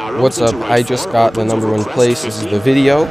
What's up? I just got the number one place. This is the video,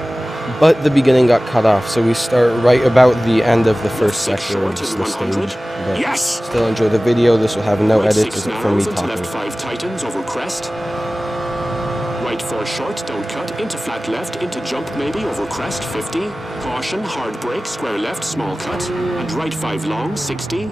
but the beginning got cut off, so we start right about the end of the first section of the stage. But Yes! still enjoy the video. This will have no edits for me talking. left five tightens over crest. Right four short, don't cut, into flat left, into jump maybe, over crest, 50. Caution, hard brake, square left, small cut. And right five long, 60.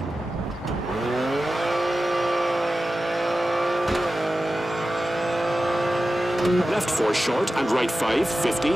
Um, left four short and right five, 50.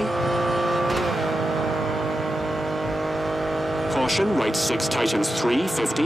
Caution, right six tightens three, 50.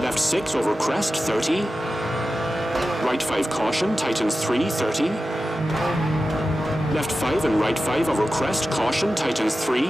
Left 6 over crest, 30. Right 5 caution, tightens 3, 30. Left 5 and right 5 over crest, caution, tightens 3.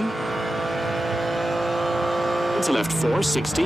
Into left 4, 60.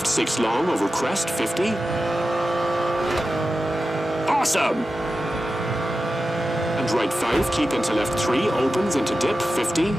Left 6 long over crest, 50. Awesome! And right 5, keep into left 3, opens into dip, 50.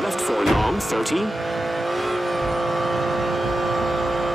Left 4 long, 30.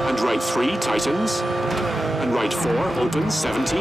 And right 3 tightens. And right 4 opens, 70.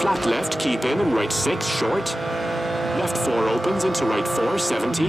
Flat left, keep in, and right 6 short. Left 4 opens into right 4, 70.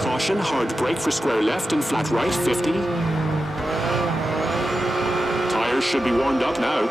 Caution, hard brake for square left and flat right, 50. Tires should be warmed up now.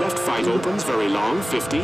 Left 5 opens, very long, 50.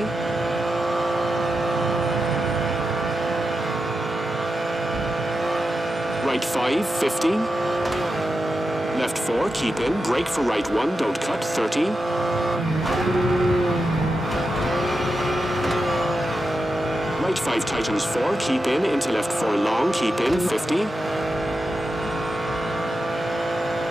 Right 5, 50. Left 4, keep in, brake for right 1, don't cut, 30. Right 5 tightens 4, keep in, into left 4 long, keep in, 50.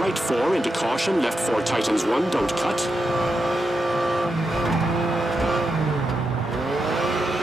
Right 4 into caution, left 4 tightens 1, don't cut.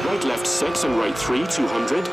Right left 6 and right 3, 200.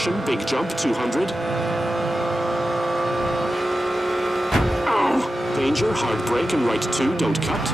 Big jump, 200. Ow! Danger, hard brake and right 2, don't cut.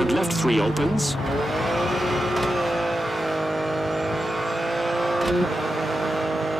And left 3 opens.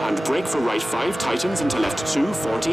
And brake for right 5, tightens into left 2, 40.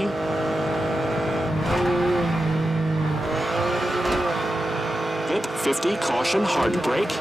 Hip, 50, caution, hard brake.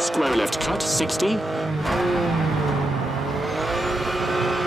Square left cut, 60.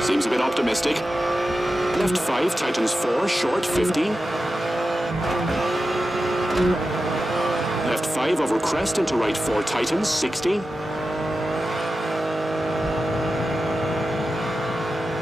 Seems a bit optimistic. Left 5, tightens 4, short, 50. Left 5 over crest into right 4, tightens 60.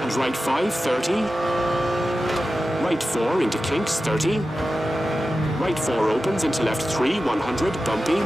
And right 5, 30. Right 4 into kinks, 30. Right 4 opens into left 3, 100, bumpy.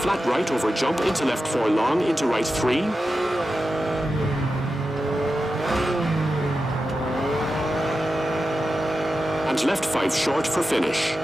Flat right over jump into left 4 long, into right 3. And left 5 short for finish.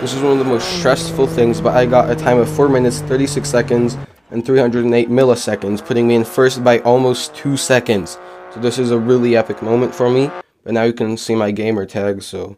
This is one of the most stressful things, but I got a time of 4 minutes, 36 seconds, and 308 milliseconds, putting me in first by almost 2 seconds. So this is a really epic moment for me. But now you can see my gamer tag, so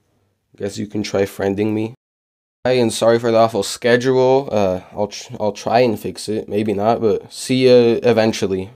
guess you can try friending me. Hi, and sorry for the awful schedule. Uh, I'll tr- I'll try and fix it. Maybe not, but see ya eventually.